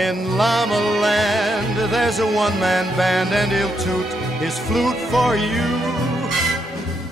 In Llama Land, there's a one man band, and he'll toot his flute for you.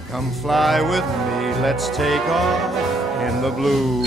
Come fly with me, let's take off in the blue.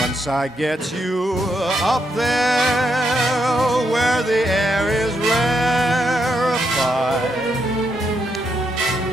Once I get you up there where the air is rarefied,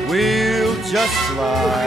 we'll just fly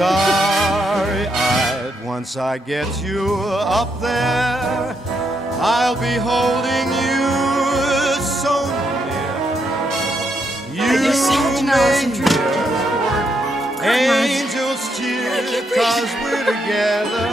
eyed. Once I get you up there, I'll be holding you so near. You just have to know may some truth. hear angels cheer cause we're together.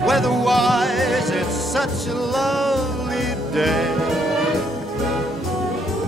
Weatherwise, it's such a lovely day.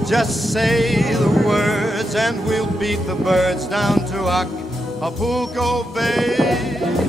Just say the words and we'll beat the birds down to Acapulco Bay.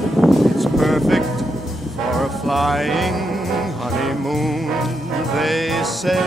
Flying honeymoon, they say.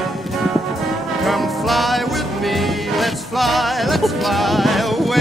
Come fly with me, let's fly, let's fly away.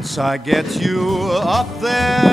Once I get you up there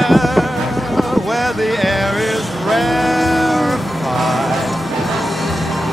where the air is rarefied,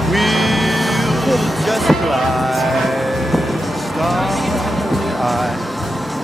we'll just glide starry-eyed.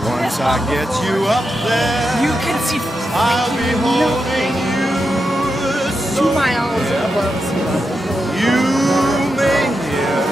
Once I get you up there, You can see I'll be holding you so two miles above sea level. you may hear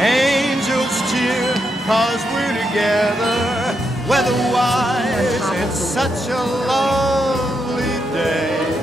angels cheer cause we're together. Weatherwise, it's such a lovely day.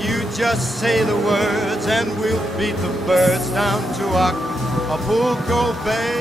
You just say the words and we'll beat the birds down to Acapulco Bay.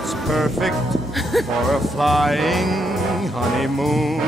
It's perfect for a flying honeymoon,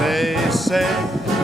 they say.